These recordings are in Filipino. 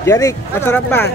Jeric, masarap ba?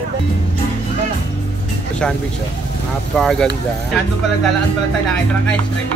Sandwich oh. Napakaganda. Nandun pala, dalaan pala tayo, nakita ng ice cream.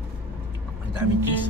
Ang daming cheese.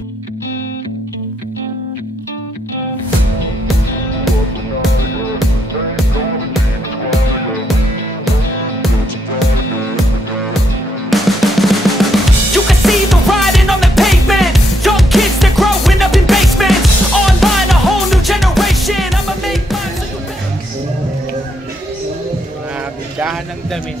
Bindahan ng damit.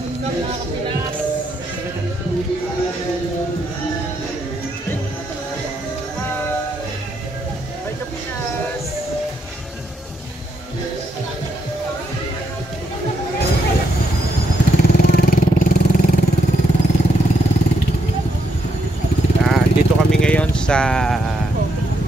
Ah, andito kami ngayon sa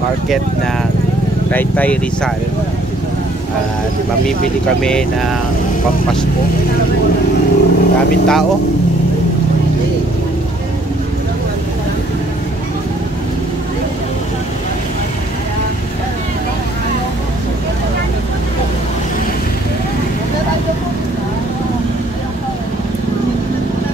market ng Taytay Rizal. At mamimili kami ng pampasko. Daming tao.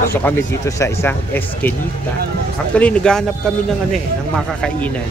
Pasok kami dito sa isang eskenita. Actually, naghahanap kami ng ano eh, ng makakainan.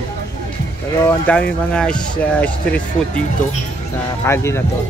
Pero ang dami mga uh, street food dito sa kali na to.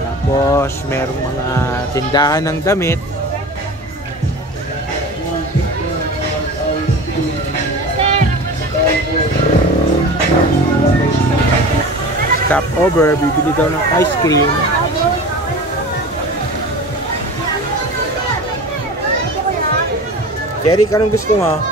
Tapos, merong mga tindahan ng damit. Stop over, bibili daw ng ice cream. Jerry, anong gusto mo?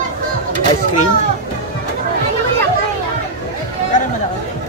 Ice cream?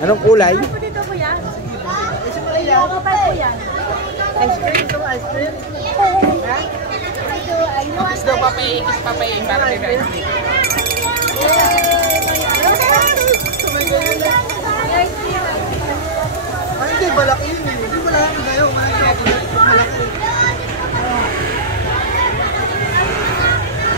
Anong kulay? Yan. Ice cream, ito ice cream. Ha? Ayun. Gusto papay, ikis papay, para may ice cream. Ano hindi, malaki yun eh. Hindi malaki na yun.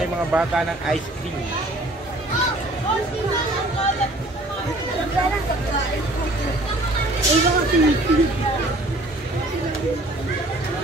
Yung mga bata ng ice cream.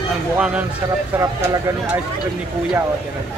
Ang mukhang ang sarap-sarap talaga ng ice cream ni Kuya. O, tinan mo.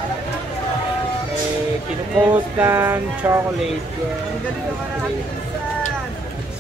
Eh, kinukoat ng chocolate. Yan.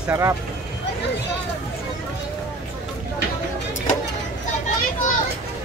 Sarap.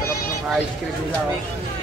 Sarap ng ice cream nila. Oh.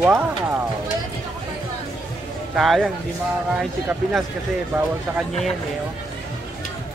Wow! Sayang, hindi makakain si Kapinas kasi bawal sa kanya yan eh. Oh.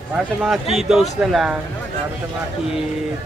Para sa mga kiddos na lang. Para sa mga kids.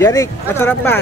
Jeric, masarap ba?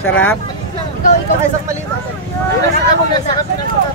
Sarap? Ikaw, ikaw. Ay, isang maliit. Yung nasa cup, cup, nasa cup.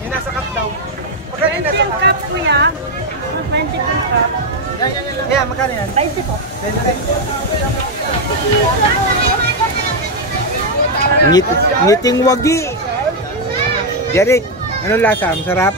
Yung nasa cup daw. Magkano yung nasa cup? kuya. 20 yung cup. Yan, yan, yan. Yeah, magkano yan? 20 po. Ngit ngiting wagi. Jeric, anong lasa? Masarap?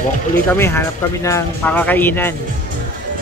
Walk uli kami, hanap kami ng makakainan.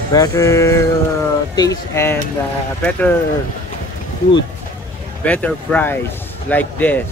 Better uh, taste and uh, better food. Better price like this.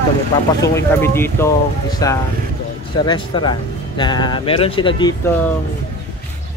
So, papasukin kami dito isa sa restaurant na meron sila ditong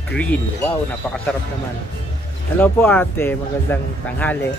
grill. Wow, napakasarap naman. Hello po ate, magandang tanghali.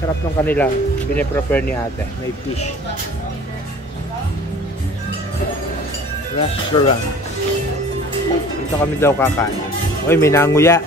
Sarap ng kanilang piniprepare ni ate. May fish. Restaurant. Dito kami daw kakain. Uy, may nanguya.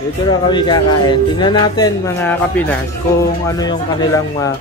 Dito na kami kakain. Tingnan natin mga kapinas kung ano yung kanilang mga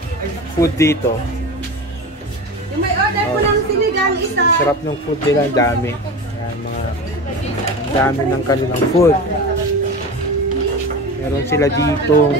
food dito. Yung may order po ng sinigang isa. Sarap ng food nila, ang dami. Yan, mga dami ng kanilang food. Meron sila dito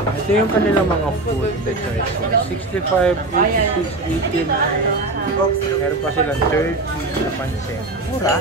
Ito yung kanilang mga food. Ito, ito. 65, 86, 89. Meron pa silang 30 na pansin. Mura.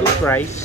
Good price.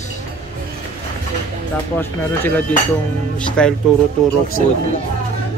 Tapos meron sila ditong style turo-turo food.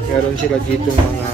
Meron sila ditong mga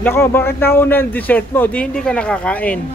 Nako, bakit nauna ang dessert mo? Di hindi ka nakakain.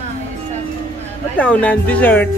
Ba't nauna ang dessert?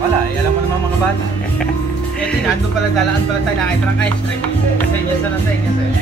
Wala, eh, alam mo naman mga bata. eh, di, nandun pala, dalaan pala tayo, nakita ng ice cream. Kasi yun sa nasa inyo sa'yo.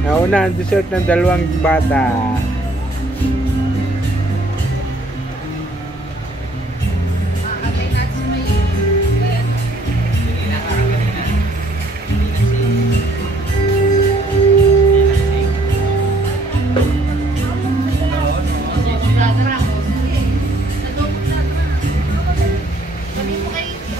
Nauna ang dessert ng dalawang bata.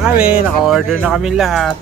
Na kami, naka-order na kami lahat.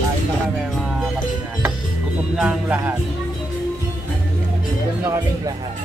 Kain na kami mga kapinas. Gutom na ang lahat. Gutom na kaming lahat.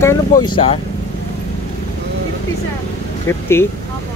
Magkano po isa? 50 sir. 50? Opo.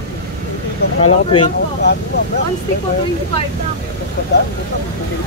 Kala ko 20. On stick po, 25 lang.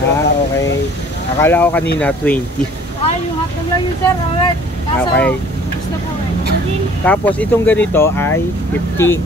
Ah, okay. Akala ko kanina 20. Ah, yung hotdog lang yun sir. Alright. Kaso, Okay. gusto po eh. Tapos itong ganito ay 50.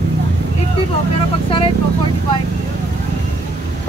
50 po, pero pag sa red po, 45.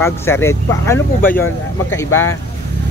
Pag sa red, pa, ano po ba yon? Magkaiba?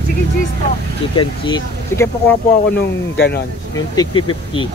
Chicken cheese po. Chicken cheese. Sige, pakuha po ako nung ganon. Yung tig 50.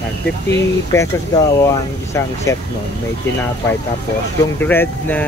Yan, 50 pesos daw ang isang set nun. May tinapay. Tapos yung red na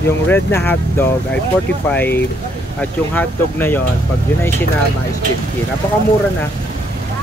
yung red na hotdog ay 45 at yung hotdog na yon pag yun ay sinama is 50. Napakamura na.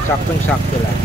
Saktong sakto lang.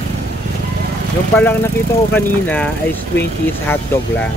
Yung palang nakita ko kanina ay 20 is hotdog lang.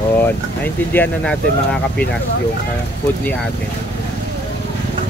Yun. Naintindihan na natin mga kapinas yung uh, food ni ate.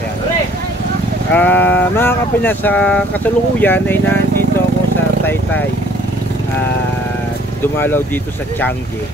Ayan. Ah, mga kapinas, sa kasalukuyan ay nandito ako sa Taytay. Ah, dumalaw dito sa Changi.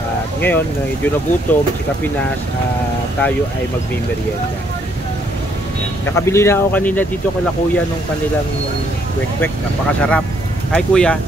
At ngayon, medyo nagutom si Kapinas, ah, tayo ay magmimerienda. Nakabili na ako kanina dito kala kuya nung kanilang kwek-kwek. Napakasarap. Hi kuya.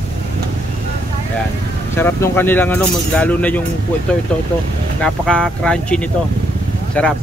Ayan. Sarap nung kanilang ano, lalo na yung ito, ito, ito. Napaka-crunchy nito. Sarap.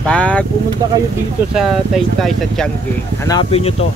Pag pumunta kayo dito sa Taytay, sa Changi, hanapin nyo to.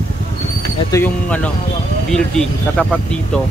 Ito yung ano, building, katapat dito.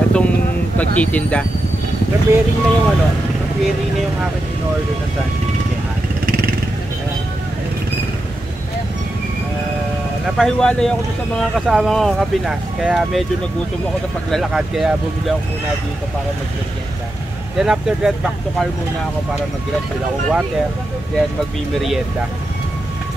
Itong nagtitinda. Preparing na yung ano, preparing na yung akin in-order na sandwich napahiwalay ako sa mga kasama ko kapinas kaya medyo nagutom ako sa paglalakad kaya bumili ako muna dito para magmerienda then after that back to car muna ako para mag-rest with akong water then magmimerienda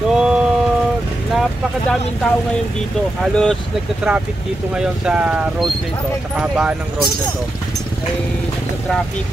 so napakadaming tao ngayon dito. Halos nagka-traffic dito ngayon sa road na ito sa kahabaan ng road na ito. Ay nagka-traffic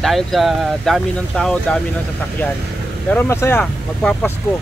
dahil sa dami ng tao, dami ng sasakyan. Pero masaya, magpapasko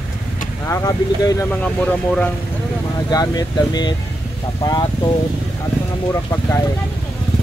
Nakakabili kayo ng mga mura-murang mga gamit, damit, sapatos, at mga murang pagkain.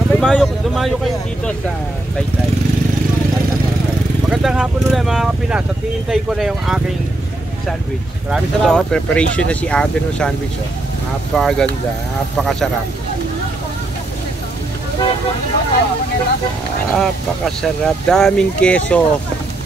Dumayo, dumayo kayo dito sa Taytay. Magandang hapon ulit mga kapinas. At hihintay ko na yung aking sandwich. Maraming salamat. Ito, preparation na si ate ng sandwich. Oh. Napakaganda, napakasarap. Napakasarap. Daming keso.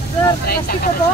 Sir, plastic po po.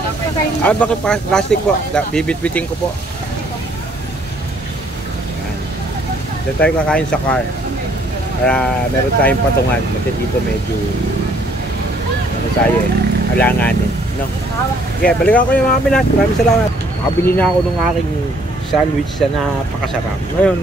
Ah, bakit plastic po? Bibitbitin ko po. Yan. Diyan tayo kakain sa car. Para meron tayong patungan. Kasi dito medyo ano tayo eh, alanganin. No? Okay, balikan ko yung mga Pinas. Maraming salamat. Nakabili na ako ng aking sandwich na napakasarap. Ngayon,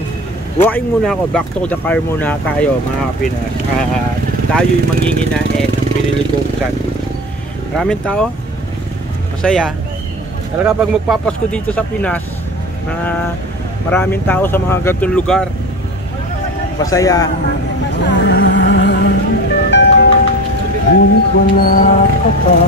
walking muna ako. Back to the car muna tayo mga Pinas. Ah, tayo yung manginginain ng binili kong sandwich. Maraming tao. Masaya. Talaga pag magpapasko dito sa Pinas, na maraming tao sa mga ganitong lugar. Masaya.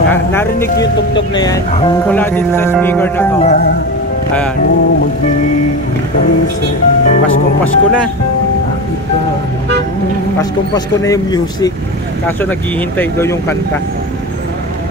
Na, narinig ko yung tugtog na yan. Wala din sa speaker na to. Ayan. Paskong Pasko na. Paskong Pasko na yung music. Kaso naghihintay daw yung kanta.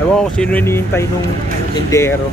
Ewan ko sino hinihintay nung tindero.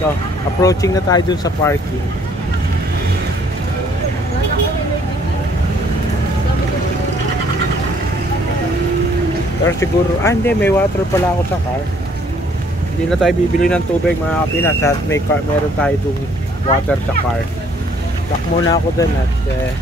So, approaching na tayo dun sa parking. Pero siguro, ah hindi, may water pala ako sa car. Hindi na tayo bibili ng tubig mga kapinas at may car, meron tayo itong water sa car. Tak muna ako dun at eh,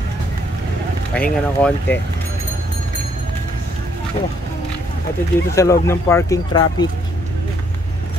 pahinga ng konti. Oh, at dito sa loob ng parking traffic,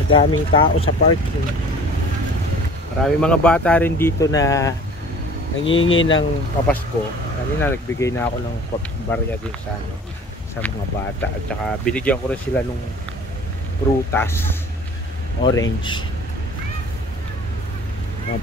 madaming tao sa parking. Marami mga bata rin dito na nangingi ng papasko. Kanina nagbigay na ako ng barya din sa ano, sa mga bata. At saka binigyan ko rin sila nung prutas orange.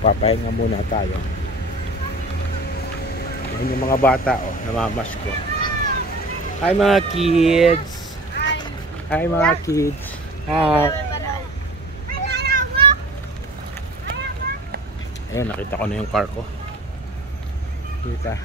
Papahinga muna tayo. Yan yung mga bata oh namamasko. Hi mga kids hi mga kids hi ayun nakita ko na yung car ko kita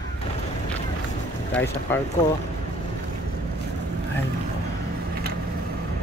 tayo sa car ko ay, nako.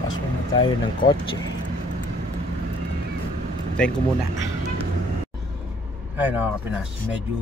Pasok na tayo ng kotse. Tayin ko muna. Ay, nako kapinas. Medyo,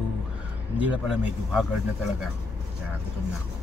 hindi na pala medyo haggard na talaga. Kaya gutom na ako.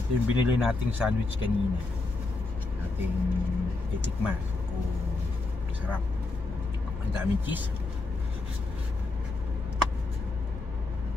Ito yung binili nating sandwich kanina. Ating titikman. Kung sarap. Ang daming cheese.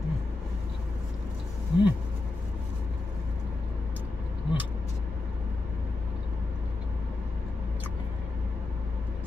Mm. Mm. Mm.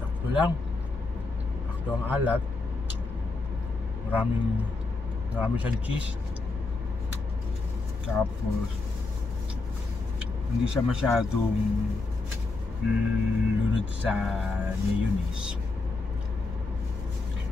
Sakto lang. Sakto ang alat. Maraming marami siyang cheese. Tapos hindi siya masyadong lunod sa mayonnaise.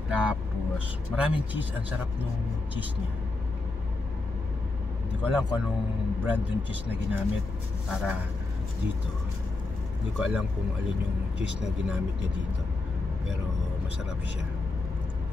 Tapos maraming cheese. Ang sarap nung cheese niya. Hindi ko alam kung anong brand yung cheese na ginamit para dito. Hindi ko alam kung alin yung cheese na ginamit niya dito. Pero masarap siya.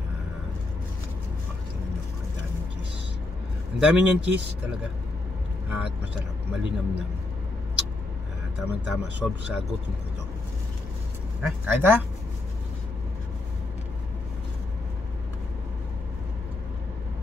Uh, ang dami niyang cheese talaga. at masarap, malinamnam. Uh, Tamang-tama, solve sa gutom ko to. Eh, kain tayo.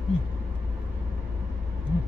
Hmm. Hmm.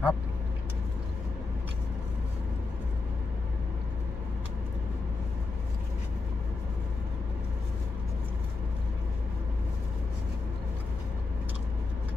Hap.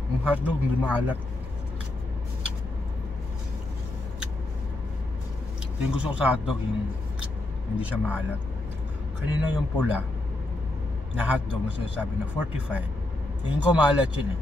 Yung hotdog hindi maalat. Yung gusto ko sa hotdog yung hindi siya maalat. Kanina yung pula na hotdog na sinasabi na 45. Tingin ko maalat yun eh.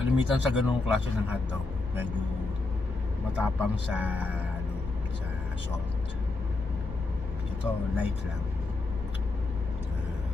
Kalimitan sa ganung klase ng hotdog. Medyo matapang sa ano, sa salt. Ito light lang. Ah,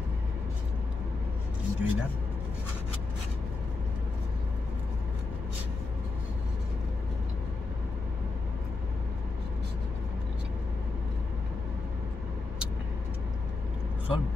enjoy lang. Solve.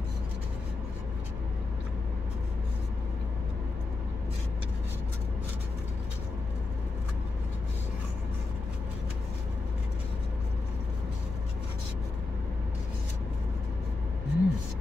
Mm.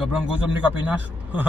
Sobrang gutom ni Kapinas.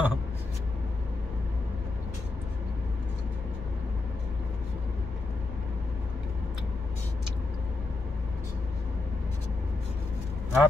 Hap.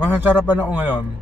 Masasarapan ako ngayon.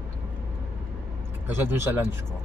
Kaysa dun sa lunch ko.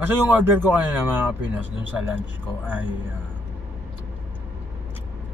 Kasi yung order ko kanina mga Pinas dun sa lunch ko ay uh,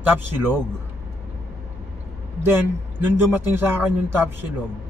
tapsilog. Then, nung dumating sa akin yung tapsilog,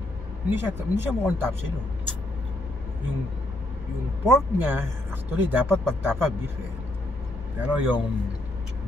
hindi siya, hindi siya mukhang tapsilog. Yung, yung pork niya, actually, dapat pagtapa beef eh. Pero yung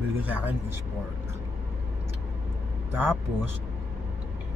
bigay sa akin is pork. Tapos,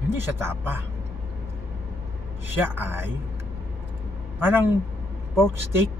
hindi siya tapa. Siya ay parang pork steak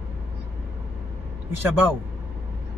isabaw.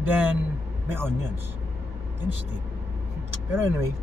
Then, may onions. Then steak. Pero anyway,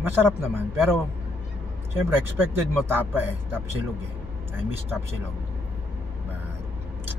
masarap naman. Pero, syempre, expected mo tapa eh. Tapsilog eh. I miss tapsilog. But,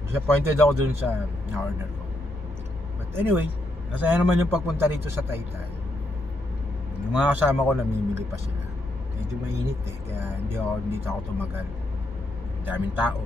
disappointed ako dun sa na-order ko. But anyway, masaya naman yung pagpunta rito sa Taytay. Yung mga kasama ko namimili pa sila. Medyo mainit eh. Kaya hindi ako, dito ako tumagal. Daming tao.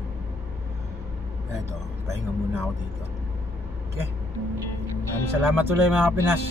Eto, pahinga muna ako dito. Okay. Maraming salamat ulit mga Pinas.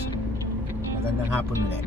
Magandang hapon ulit.